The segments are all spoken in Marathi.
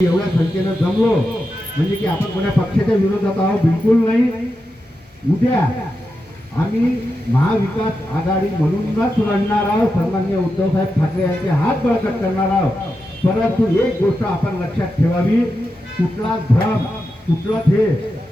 एवढ्या संख्येनं जमलो म्हणजे की आपण कोणा पक्षाच्या विरोधात आहोत? बिलकुल नाही. उद्या आम्ही महाविकास आघाडी म्हणूनच लढणार आहोत. सन्मान्य उद्धवसाहेब ठाकरे यांचे हात बळकट करणार आहोत. परंतु एक गोष्ट आपण लक्षात ठेवावी. कुठला भ्रम कुठलं हे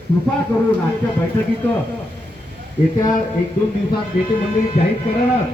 कृपा करून आजच्या बैठकीत येत्या एक दोन दिवसात नेते मंडळी जाहीर करणार.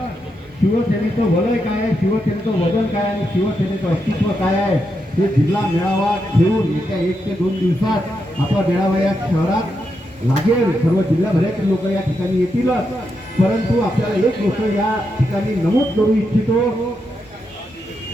शिवसेनेचं वलय काय आहे? शिवसेनेचं वजन काय आहे? शिवसेनेचं अस्तित्व काय आहे? हे जिल्हा मेळावा घेऊन येत्या एक ते दोन दिवसात आपला मेळावा या शहरात लागेल. सर्व जिल्हाभरातील लोक या ठिकाणी येतीलच परंतु आपल्याला एक गोष्ट या ठिकाणी नमूद करू इच्छितो.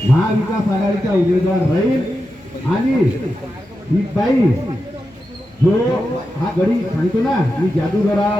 महाविकास आघाडीचा उमेदवार राहील आणि ही बाई जो हा गडी सांगतो ना मी जादूगरा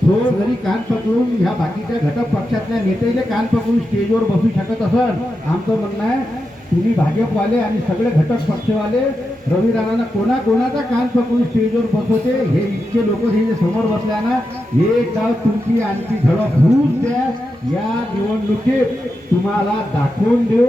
तो जरी कान पकडून ह्या बाकीच्या घटक पक्षातल्या नेत्याचे कान पकडून स्टेजवर बसू शकत असत आमचं म्हणणं आहे तुम्ही भाजपवाले आणि सगळे घटक पक्षवाले रवी राणांना कोणा कोणाचा कान पकडून स्टेजवर बसवते हे इतके लोक हे जे समोर बसल्याना एक गाव तुमची आणखी झडप होऊन द्या. या निवडणुकीत तुम्हाला दाखवून देऊ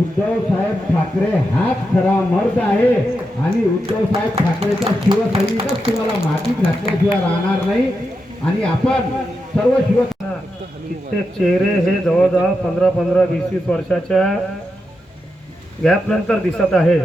उद्धव साहेब ठाकरे हाच खरा मर्द आहे. आणि उद्धव साहेब ठाकरेचा शिवसैनिकच तुम्हाला मातीत घातल्याशिवाय राहणार नाही. आणि आपण सर्व शिव कित्येक चेहरे हे जवळजवळ पंधरा पंधरा वीस वीस वर्षाच्या गॅपनंतर दिसत आहे.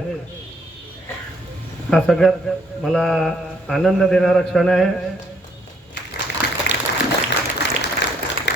हा सगळ्यात मला आनंद देणारा क्षण आहे.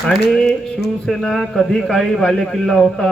आणि शिवसेना कधी काळी बालेकिल्ला होता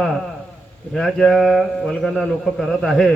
ह्या ज्या वल्गना लोक करत आहे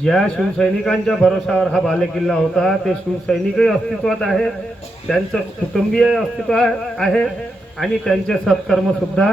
ज्या शिवसैनिकांच्या भरोशावर हा बालेकिल्ला होता ते शिवसैनिकही अस्तित्वात आहे त्यांचं कुटुंबीय अस्तित्व आहे. आणि त्यांचे सत्कर्म सुद्धा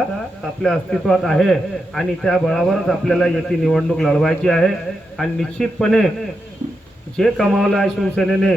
आपल्या अस्तित्वात आहे. आणि त्या बळावरच आपल्याला याची निवडणूक लढवायची आहे. आणि निश्चितपणे जे कमावलं आहे शिवसेनेने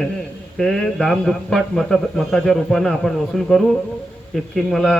ते दाम दुप्पट मत मताच्या रूपानं आपण वसूल करू. इतकी मला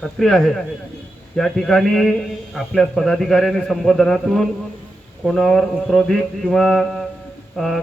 खात्री आहे. या ठिकाणी आपल्या पदाधिकाऱ्यांनी संबोधनातून कोणावर उपरोधिक किंवा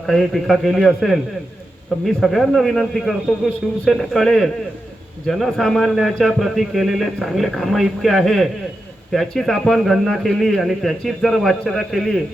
काही टीका केली असेल तर मी सगळ्यांना विनंती करतो की शिवसेनेकडे जनसामान्याच्या प्रती केलेले चांगले कामं इतके आहे त्याचीच आपण गणना केली आणि त्याचीच जर वाच्यता केली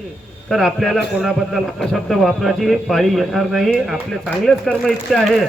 तर आपल्याला कोणाबद्दल अपशब्द वापराची पाळी येणार नाही. आपले चांगलेच कर्म इतके आहे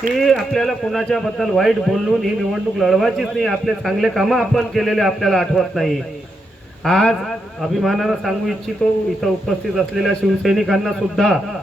की आपल्याला कोणाच्याबद्दल वाईट बोलून ही निवडणूक लढवायचीच नाही. आपले चांगले कामं आपण केलेले आपल्याला आठवत नाही. आज अभिमानानं सांगू इच्छितो इथं उपस्थित असलेल्या शिवसैनिकांना सुद्धा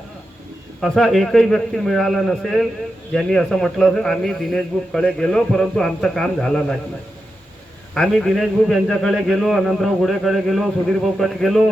असा एकही व्यक्ती मिळाला नसेल ज्यांनी असं म्हटलं होतं आम्ही दिनेश बुककडे गेलो परंतु आमचं काम झालं नाही. आम्ही दिनेश बुक यांच्याकडे गेलो अनंतराव गुडेकडे गेलो सुधीर भाऊकडे गेलो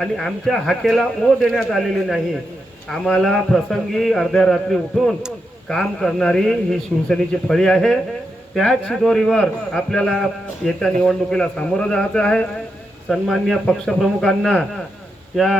आणि आमच्या हाकेला ओ देण्यात आलेली नाही. आम्हाला प्रसंगी अर्ध्या रात्री उठून काम करणारी ही शिवसेनेची फळी आहे. त्याच शिदोरीवर आपल्याला येत्या निवडणुकीला सामोरं जायचं आहे. सन्मान्य पक्षप्रमुखांना या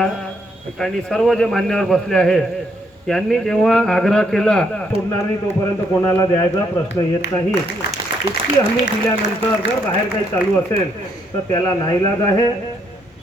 ठिकाणी सर्व जे मान्यवर बसले आहेत यांनी जेव्हा आग्रह केला सोडणार नाही तोपर्यंत कोणाला द्यायचा प्रश्न येत नाही. इतकी हमी दिल्यानंतर जर बाहेर काही चालू असेल तर त्याला नाईलाज आहे.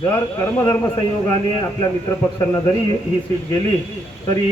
जर कर्मधर्म संयोगाने आपल्या मित्रपक्षांना जरी ही सीट गेली तरी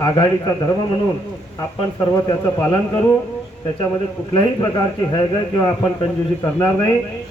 आघाडीचा धर्म म्हणून आपण सर्व त्याचं पालन करू. त्याच्यामध्ये कुठल्याही प्रकारची हैगय किंवा आपण कंजुजी करणार नाही.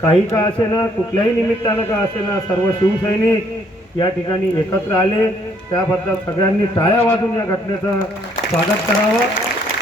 काही का असेना कुठल्याही निमित्तानं का असेना सर्व शिवसैनिक या ठिकाणी एकत्र आले. त्याबद्दल सगळ्यांनी टाळ्या वाजून या घटनेचं स्वागत करावं.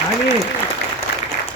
आणि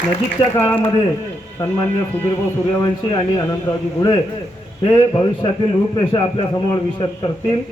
नजीकच्या काळामध्ये सन्मान्य सुधीरभाऊ सूर्यवंशी आणि अनंतरावजी गुळे हे भविष्यातील रूपरेषा आपल्यासमोर विषद करतील.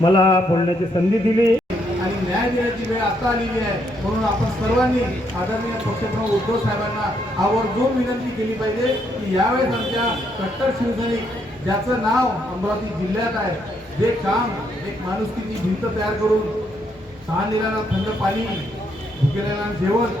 मला बोलण्याची संधी दिली. आणि न्याय देण्याची वेळ आता आलेली आहे. म्हणून आपण सर्वांनी आदरणीय पक्षप्रमुख उद्धव साहेबांना आवर्जून विनंती केली पाहिजे की यावेळेस आमच्या कट्टर शिवसैनिक ज्याचं नाव अमरावती जिल्ह्यात आहे जे काम एक माणूस किती भिंत तयार करून सहा निराला थंड पाणी भुकेल्याला जेवण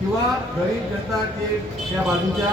किंवा गरीब जनता जे त्या बाजूच्या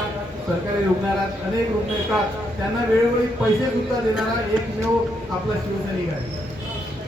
सरकारी रुग्णालयात अनेक रुग्ण येतात त्यांना वेळोवेळी पैसे सुद्धा देणारा एकमेव आपला शिवसैनिक आहे.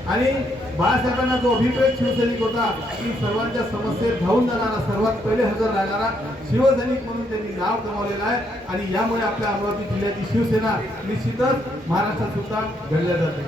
आणि बाळासाहेबांना जो अभिप्रेत शिवसैनिक होता की सर्वांच्या समस्येत धावून जाणारा सर्वात पहिले हजर राहणारा शिवसैनिक म्हणून त्यांनी नाव कमावलेलं आहे. आणि यामुळे आपल्या अमरावती जिल्ह्याची शिवसेना निश्चितच महाराष्ट्रात सुद्धा घडल्या जाते.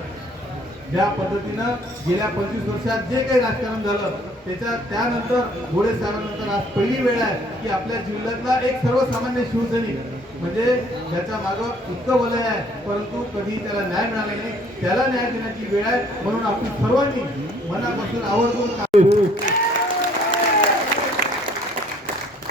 ज्या पद्धतीनं गेल्या पंचवीस वर्षात जे काही राजकारण झालं त्याच्या त्यानंतर घोडे सारानंतर आज पहिली वेळ आहे की आपल्या जिल्ह्यातला एक सर्वसामान्य शिवसैनिक म्हणजे त्याच्या मागं इतकं वलय आहे परंतु कधी त्याला न्याय मिळाला नाही. त्याला न्याय देण्याची वेळ आहे म्हणून आपण सर्वांनी मनापासून आवर्जून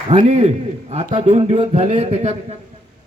आणि आता दोन दिवस झाले त्याच्यात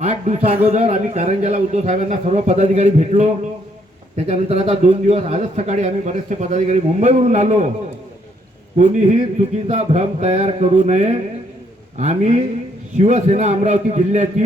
आठ दिवसा अगोदर आम्ही कारंजाला उद्धव साहेबांना सर्व पदाधिकारी भेटलो. त्याच्यानंतर आता दोन दिवस आजच सकाळी आम्ही बरेचसे पदाधिकारी मुंबईवरून आलो. कोणीही चुकीचा भ्रम तयार करू नये. आम्ही शिवसेना अमरावती जिल्ह्याची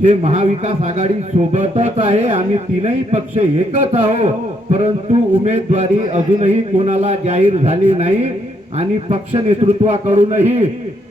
हे महाविकास आघाडी सोबतच आहे. आम्ही तीनही पक्ष एकच आहोत. परंतु उमेदवारी अजूनही कोणाला जाहीर झाली नाही आणि पक्ष नेतृत्वाकडूनही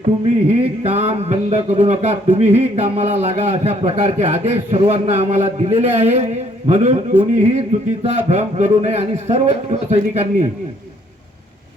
तुम्हीही काम बंद करू नका. तुम्हीही कामाला लागा अशा प्रकारचे आदेश सर्वांना आम्हाला दिलेले आहे. म्हणून कोणीही चुकीचा भ्रम करू नये आणि सर्व सैनिकांनी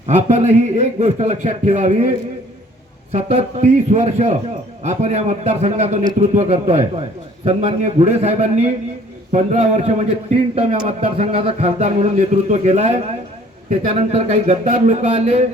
आपणही एक गोष्ट लक्षात ठेवावी. सतत तीस वर्ष आपण या मतदारसंघाचं नेतृत्व करतोय. सन्मान्य घुडे साहेबांनी पंधरा वर्ष म्हणजे तीन टर्म या मतदारसंघाचा खासदार म्हणून नेतृत्व केलाय. त्याच्यानंतर काही गद्दार लोक आले.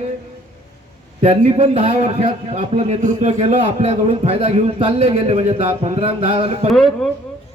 त्यांनी पण दहा वर्षात आपलं नेतृत्व केलं. आपल्याजवळून फायदा घेऊन चालले गेले म्हणजे दहा पंधरा दहा झाले. परत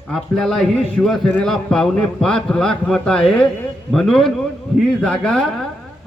आपल्याला ही शिवसेनेला पावणे पाच लाख मत आहे. म्हणून ही जागा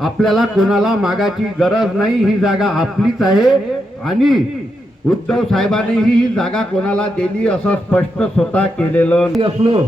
आपल्याला कोणाला मागाची गरज नाही ही जागा आपलीच आहे. आणि उद्धव साहेबांनीही ही जागा कोणाला दिली असं स्पष्ट स्वतः केलेलं असलो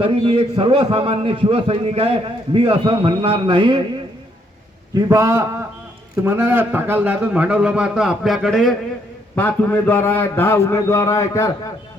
तरी मी एक सर्वसामान्य शिवसैनिक आहे. मी असं म्हणणार नाही की बा तुम्हाला टाकाल जातच भांडवल बाबा आता आपल्याकडे पाच उमेदवार आहे दहा उमेदवार आहे चार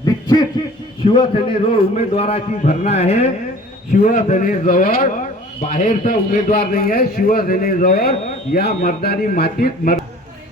निश्चित शिवसेनेजवळ उमेदवाराची भरणा आहे. शिवसेनेजवळ बाहेरचा उमेदवार नाही आहे शिवसेनेजवळ या मतदानी मातीत मत-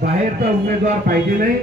बाहेरचा उमेदवार पाहिजे नाही.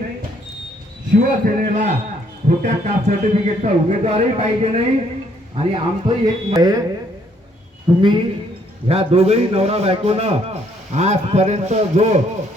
शिवसेनेला खोट्या कास्ट सर्टिफिकेटचा उमेदवारही पाहिजे नाही. आणि आमचंही एक आहे तुम्ही ह्या दोघही नवरा बायकोनं आजपर्यंत जो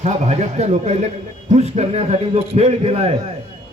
हा भाजपच्या लोकांना खुश करण्यासाठी जो खेळ केलाय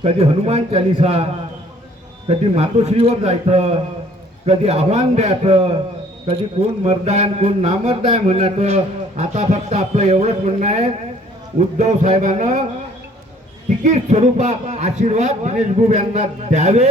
कधी हनुमान चालिसा कधी मातोश्रीवर जायचं कधी आव्हान द्यायचं कधी कोण मर्दान कोण नामर्दाय म्हणायचं आता फक्त आपलं एवढंच म्हणणं आहे. उद्धव साहेबांना तिकीट स्वरूपात आशीर्वाद दिनेश गुब यांना द्यावे.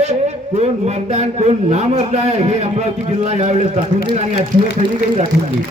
कोण मर्दान कोण नामर्द आहे हे अमरावती जिल्हा यावेळेस दाखवून देईल आणि आज शिवसैनिकही दाखवून देईल.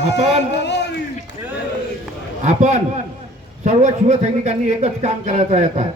आपण आपण सर्व शिवसैनिकांनी एकच काम करायचं आहे आता.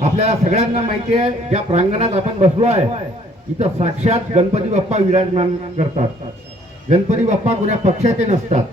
आपल्याला सगळ्यांना माहिती आहे ज्या प्रांगणात आपण बसलो आहे इथं साक्षात गणपती बाप्पा विराजमान करतात. गणपती बाप्पा कुण्या पक्षाचे नसतात.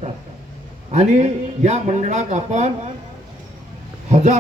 आणि या मंडळात आपण हजार